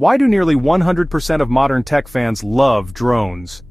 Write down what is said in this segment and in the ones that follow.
Why do nearly 100% of modern tech fans love drones?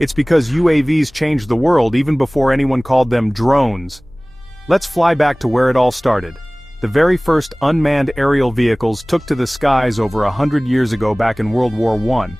It's because UAVs changed the world even before anyone called them drones. Let's fly back to where it all started. The very first unmanned aerial vehicles took to the skies over a hundred years ago back in World War I.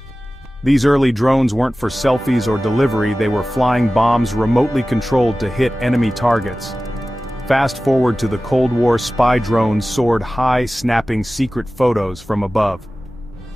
These early drones weren't for selfies or delivery, they were flying bombs remotely controlled to hit enemy targets. Fast forward to the Cold War spy drones soared high snapping secret photos from above.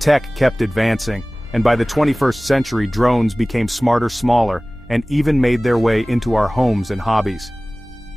Tech kept advancing, and by the 21st century drones became smarter smaller, and even made their way into our homes and hobbies.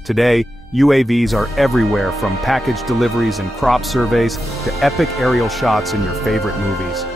Today, UAVs are everywhere from package deliveries and crop surveys to epic aerial shots in your favorite movies.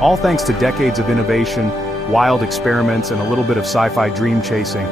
All thanks to decades of innovation, wild experiments and a little bit of sci-fi dream chasing.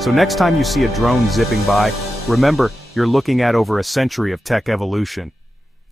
So next time you see a drone zipping by, remember, you're looking at over a century of tech evolution.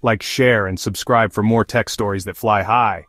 Like share and subscribe for more tech stories that fly high.